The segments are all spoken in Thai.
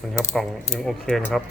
นี่ครับกล่องยังโอเคนะครับ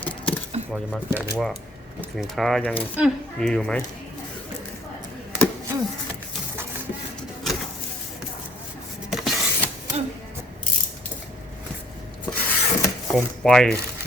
เราจะมาแกะดูว่าสินค้ายังอืมดีอยู่ไหมอืมอืมโคมไฟ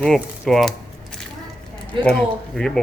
รูปตัวยูกลมโรริโบ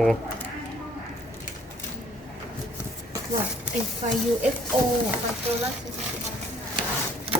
ว่าไอไฟ UFO มันตัวละสิบ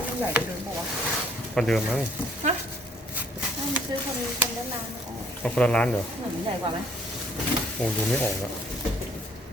มันใหญ่เกินบอกว่า ก็เดิมมั้งฮะถ้ามันซื้อคนคนละล้านอ๋อเอาคนละร้านเหรอเหมือนมันใหญ่กว่าไหมโอ้ดูไม่ออกอะ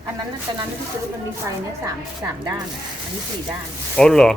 อันนั้นน่ะตอนนั้นที่ซื้อมันมีไฟเนี่ยสามสามด้านอะอันนี้สี่ด้านอ๋อเหรอ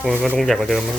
โอ้ก็ต้องใหญ่กว่าเดิมมั้ง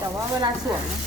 แต่ว่าเวลาสวมนะ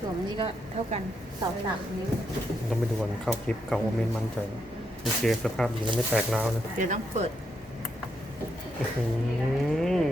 สวมนี่ก็เท่ากันเสาสามนิ้วต้องไปดูกันเข้าคลิปเก่าว่าไม่มั่นใจโอเคสภาพดีแล้วไม่แตกร้าวนะ เดี๋ยวต้องเปิด อื้อหือ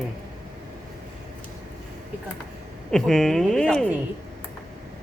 อีกก่อนอื้อหืมีสองอสี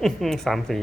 อื้อหือสามสี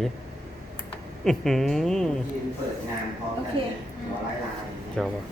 อื้อหือยืนเปิดงานพร้อมโอกันเคร้อยลายเจ้าว่ะ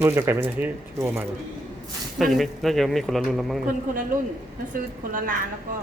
รุ่นเดียวกันไหมเนี่ยที่ที่ว่ามาเนี่ยน่าจะไม่น่าจะมีคนละรุ่นแล้วมั้งคเนี่ยนคนละรุ่นถ้าซื้อคนละร้านแล้วก็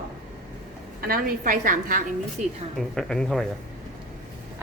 อันนั้นมันมีไฟสามทางอันนี้สี่ทาง อืมอันนั้นเท่าไหร่อะ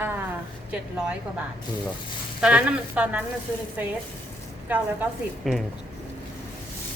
อ่าเจ็ดร้อยกว่าบาท อืมเหรอ ตอนนั้นน่ะมันตอนนั้นมันซื้อในเฟซเก้าร้อยเก้าสิบอืม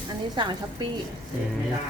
อันนี้สั่งช้อปปี้อืมไม่ได้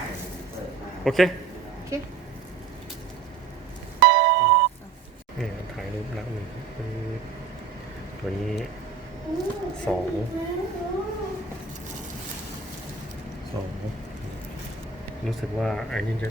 เปิดมาโอเคโอเคนี่ถ่ายรูปแล้วหนึ่งเป็นตัวนี้สองสองรู้สึกว่าอันนี้จะ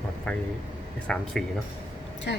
หลอดไฟสามสีเนาะใช่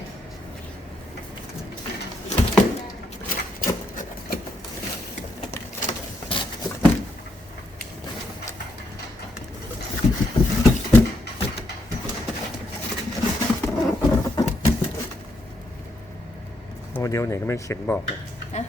โมเดลไหนก็ไม่เขียนบอกนะนะ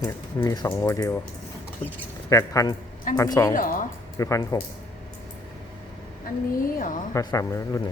เนี่ยมีสองโมเดลแปดพันอันพันสองนี้เหรอ หรือพันหกอันนี้เหรอ พันสามรุ่นไหน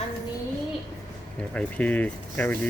อันนี้เนี่ย IP LED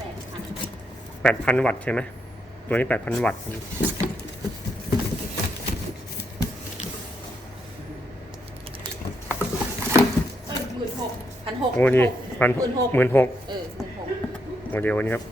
แปดพันแปดพันวัตต์ใช่ไหม ตัวนี้แปดพันวัตต์เอ้ยหมื่นหกพันหกโอ้นี่พันหมื่นหกหมื่นหกเออหมื่นหกโมเดลนี้ครับ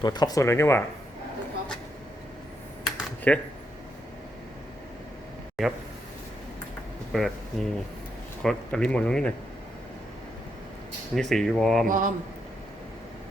ตัวท็อปสุดเลยนี่หว่าดูครับโอเคนี่ครับ เปิด นี่ขอตัดรีโมทตรงนี้หน่อยนี่สีวอร์มวอร์ม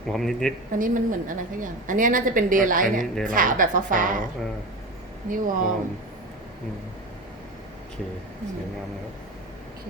วอร์มนิดอันนี้มันเหมือนอะไรสักอย่าง อันนี้น่าจะเป็นเดย์ไลท์เนี่ยอั daylight ขาวแบบฟ้าขวเออๆนี่วอวอร์ร์มมอืมโอเคสวยงามนะครับ โอเค